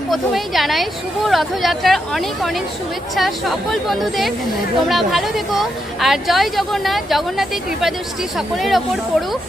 সবার প্রথমেই জানাই, শুভ রথযাত্রার অনেক অনেক শুভেচ্ছা সকল বন্ধুদের। তোমরা ভালো থেকো আর জয় জগন্নাথ, জগন্নাথের কৃপাদৃষ্টি সকলের ওপর পড়ুক।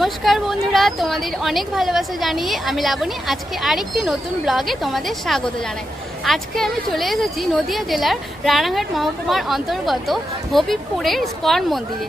নমস্কার বন্ধুরা তোমাদের অনেক ভালোবাসা জানিয়ে আমি লাবণী। আজকে আরেকটি নতুন ব্লগে তোমাদের স্বাগত জানাই। আজকে আমি চলে এসেছি নদিয়া জেলার রানাঘাট মহকুমার অন্তর্গত হবিবপুরের স্কন মন্দিরে।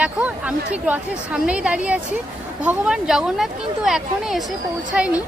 দেখো আমি ঠিক রথের সামনেই দাঁড়িয়ে আছি। ভগবান জগন্নাথ কিন্তু এখনই এসে পৌঁছায়নি।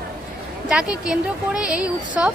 যাকে কেন্দ্র করে এই উৎসব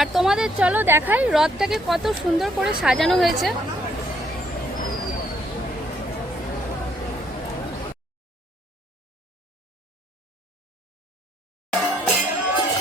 আর তোমাদের চলো দেখাই, রথটাকে কত সুন্দর করে সাজানো হয়েছে।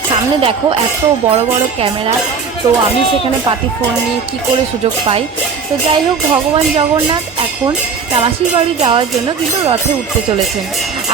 সামনে দেখো এত বড় বড় ক্যামেরা। তো আমি সেখানে পাতি ফোন নিয়ে কী করে সুযোগ পাই? তো যাই হোক, ভগবান জগন্নাথ এখন তামাশির বাড়ি যাওয়ার জন্য কিন্তু রথে উঠতে চলেছেন।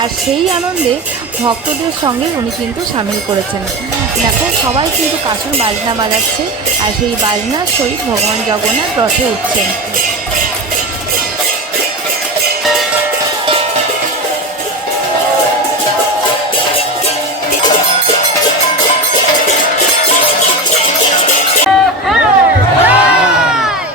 আর সেই আনন্দে ভক্তদের সঙ্গে উনি কিন্তু সামিল করেছেন। দেখো, সবাই কিন্তু কাসুন বাজনা বাজাচ্ছে, আর সেই বাজনার সহিত ভগবান জগন্নাথ রথে উঠছেন।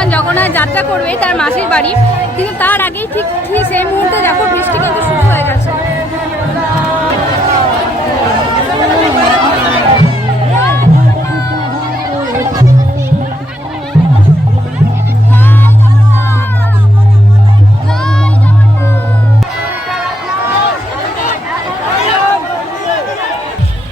ভগবান জগন্নাথ যাত্রা করবে তার মাসির বাড়ি। কিন্তু তার আগেই ঠিক সেই মুহূর্তে দেখো বৃষ্টি কিন্তু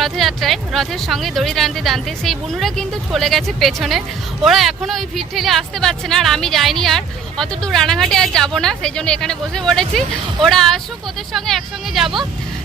রথযাত্রায়, রথের সঙ্গে দড়ি টানতে টানতে সেই বুনুরা কিন্তু চলে গেছে পেছনে। ওরা এখনও ওই ভিড় ঠেলে আসতে পারছে না আর আমি যাইনি আর। অত দূর রানাঘাটে আর যাব না, সেই জন্য এখানে বসে পড়েছি। ওরা আসুক, ওদের সঙ্গে একসঙ্গে যাব।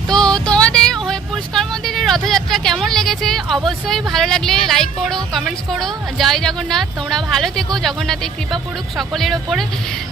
তো তোমাদের পুরস্কার মন্দিরের রথযাত্রা কেমন লেগেছে? অবশ্যই ভালো লাগলে লাইক করো কমেন্টস করো। জয় জগন্নাথ। তোমরা ভালো থেকো, জগন্নাথের কৃপা পড়ুক সকলের ওপরে।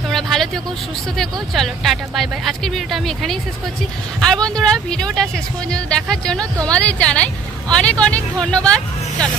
তোমরা ভালো থেকো, সুস্থ থেকো। চলো, টাটা বাই বাই আজকের ভিডিওটা আমি এখানেই শেষ করছি। আর বন্ধুরা, ভিডিওটা শেষ পর্যন্ত দেখার জন্য তোমাদের জানাই অনেক অনেক ধন্যবাদ। চলো।